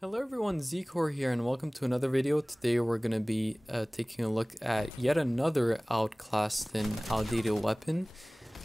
Hello everyone, Xicor here and welcome to another video. Today we're going to be uh, taking a look at yet another outclassed and outdated weapon.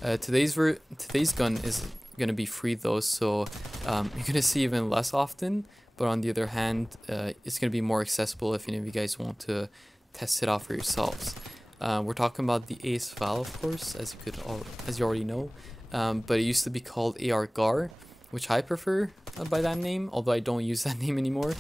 Uh, today's today's gun is going to be free though, so um, you're going to see even less often. But on the other hand, uh, it's going to be more accessible if any of you guys want to test it out for yourselves. Uh, we're talking about the Ace Val, of course, as you could as you already know. Um, but it used to be called AR Gar, which I prefer uh, by that name, although I don't use that name anymore.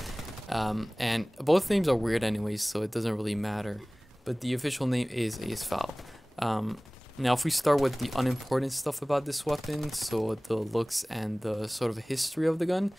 Um, and both names are weird anyways, so it doesn't really matter. But the official name is Ace Val. Um, now, if we start with the unimportant stuff about this weapon, so the looks and the sort of history of the gun,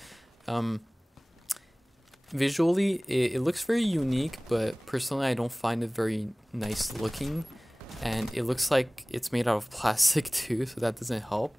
um, visually it, it looks very unique, but personally I don't find it very nice looking. And it looks like it's made out of plastic too, so that doesn't help.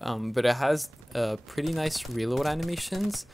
Um, but it has uh, pretty nice reload animations.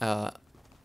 Uh,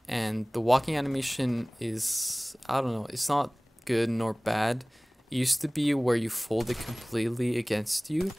and the walking animation is, I don't know, it's not good nor bad. It used to be where you fold it completely against you,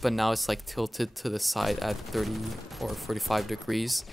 but now it's like tilted to the side at 30 or 45 degrees,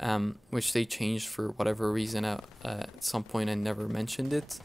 um, which they changed for whatever reason at, at some point and never mentioned it.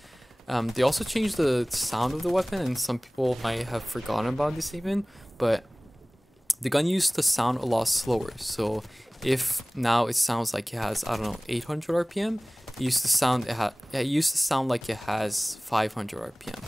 Um, they also changed the sound of the weapon, and some people might have forgotten about this even, but the gun used to sound a lot slower. So if now it sounds like it has I don't know 800 RPM, it used to sound it, ha- it used to sound like it has 500 RPM.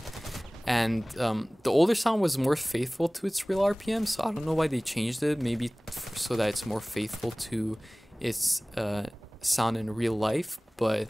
And um, the older sound was more faithful to its real RPM, so I don't know why they changed it. Maybe so that it's more faithful to its uh, sound in real life. But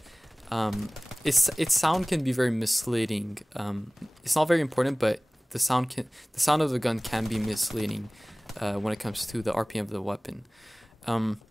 um, its its sound can be very misleading. Um, it's not very important, but the sound can the sound of the gun can be misleading uh, when it comes to the RPM of the weapon. Um,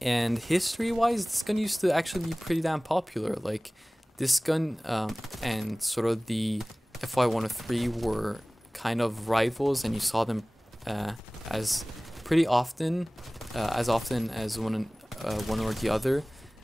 and history-wise, this gun used to actually be pretty damn popular. Like this gun um, and sort of the FY103 were kind of rivals, and you saw them uh, as pretty often, uh, as often as one uh, one or the other.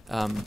Um,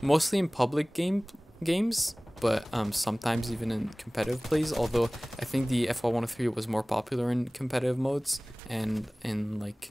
mostly in public game games, but um, sometimes even in competitive plays. Although I think the FY103 was more popular in competitive modes and in like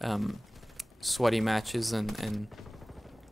um, sweaty matches and, and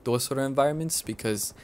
those sort of environments because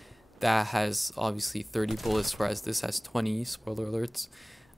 that has obviously 30 bullets, whereas this has 20. Spoiler alerts.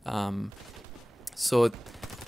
Um, so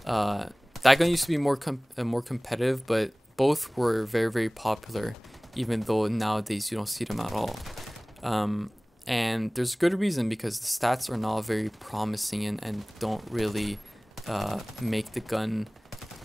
uh, that gun used to be more com- uh, more competitive, but both were very very popular, even though nowadays you don't see them at all. Um, and there's good reason because the stats are not very promising and, and don't really uh, make the gun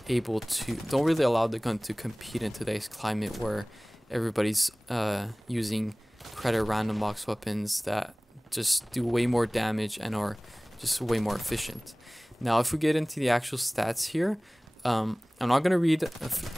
able to don't really allow the gun to compete in today's climate where everybody's uh, using credit random box weapons that just do way more damage and are just way more efficient. Now, if we get into the actual stats here, um, I'm not gonna read uh,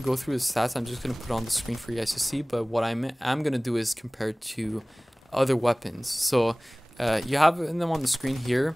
go through the stats. I'm just gonna put on the screen for you guys to see. But what I'm I'm gonna do is compare to other weapons. So uh, you have them on the screen here.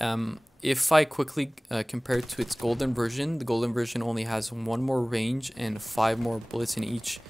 Um, if I quickly uh, compare it to its golden version, the golden version only has one more range and five more bullets in each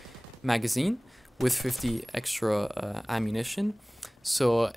magazine with 50 extra uh, ammunition. So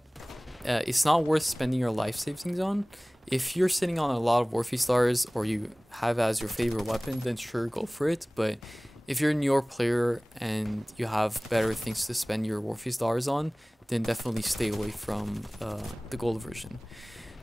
uh, it's not worth spending your life savings on. If you're sitting on a lot of Warfy stars or you have as your favorite weapon, then sure, go for it. But if you're a newer player and you have better things to spend your Warfy stars on, then definitely stay away from uh, the gold version.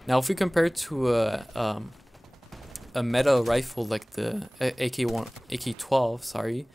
Now, if we compare to a um, a meta rifle like the AK1, AK12, sorry,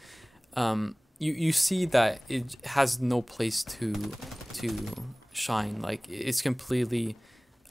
um, you you see that it has no place to to shine. Like it's completely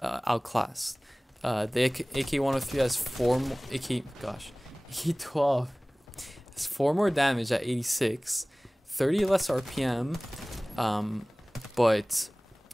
uh, outclassed. Uh, the AK, AK103 has four more, AK gosh, AK12 has four more damage at 86, 30 less RPM, um, but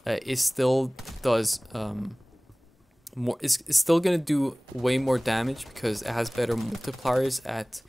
uh, it still does um, more. It's, it's still gonna do way more damage because it has better multipliers at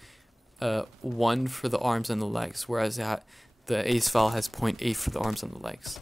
uh, one for the arms and the legs, whereas the Ace Val has 0.8 for the arms and the legs.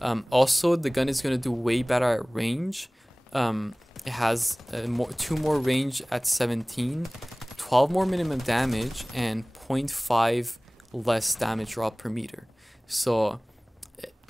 Um, also, the gun is gonna do way better at range. Um, it has more, two more range at 17, 12 more minimum damage, and 0.5 less damage drop per meter. So,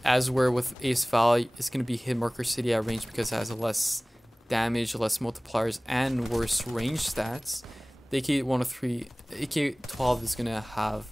as we're with Ace Val, it's going to be hit Marker City at range because it has less damage, less multipliers, and worse range stats, the AK-103, AK-12 is gonna have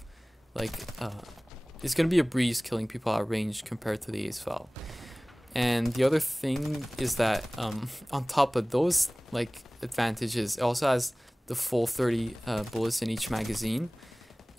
like uh, it's gonna be a breeze killing people at range compared to the ASVAL. And the other thing is that um, on top of those like advantages, it also has the full 30 uh, bullets in each magazine.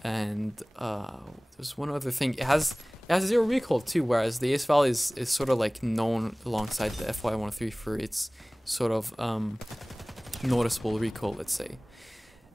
And uh, there's one other thing. It has it has zero recoil too, whereas the ASVAL is is sort of like known alongside the FY103 for its sort of um, noticeable recoil, let's say.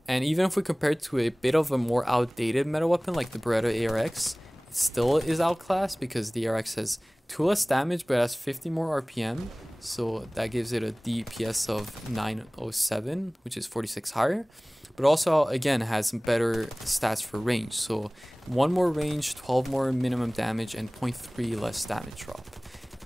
And even if we compare it to a bit of a more outdated meta weapon like the Beretta ARX, it still is outclassed because the ARX has two less damage but has 50 more RPM. So that gives it a DPS of 907, which is 46 higher. But also, again, has better stats for range. So 1 more range, 12 more minimum damage, and 0.3 less damage drop.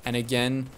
And again,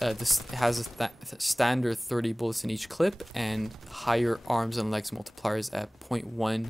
uh, this has a standard 30 bullets in each clip and higher arms and legs multipliers at 0.1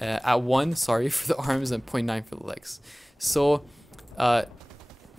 uh, at 1 sorry for the arms and 0.9 for the legs so uh,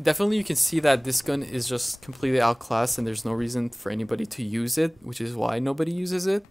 definitely you can see that this gun is just completely outclassed and there's no reason for anybody to use it which is why nobody uses it,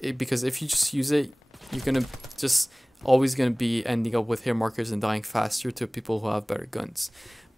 it because if you just use it you're gonna just always gonna be ending up with hit markers and dying faster to people who have better guns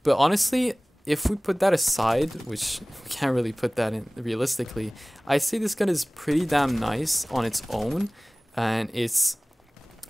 but honestly if we put that aside, which we can't really put that in realistically, I say this gun is pretty damn nice on its own, and it's.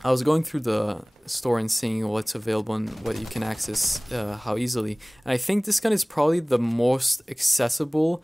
I was going through the store and seeing what's available and what you can access uh, how easily, and I think this gun is probably the most accessible,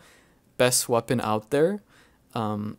best weapon out there, um,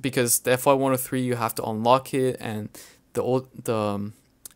because the FY103 you have to unlock it, and the old the um,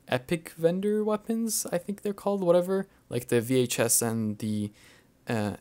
Epic vendor weapons, I think they're called, whatever, like the VHS and the uh,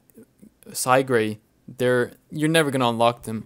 Gray, they're you're never gonna unlock them,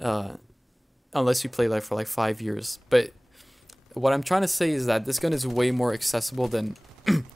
uh, unless you play like for like five years. But what I'm trying to say is that this gun is way more accessible than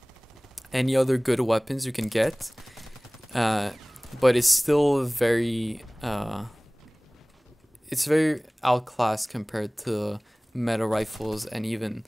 any other good weapons you can get, uh, but it's still very uh, it's very outclassed compared to meta rifles and even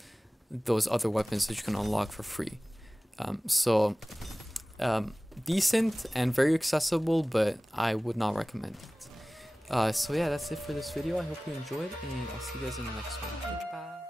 those other weapons that you can unlock for free. Um, so um, decent and very accessible, but I would not recommend it. Uh, so yeah, that's it for this video. I hope you enjoyed, and I'll see you guys in the next one. Goodbye.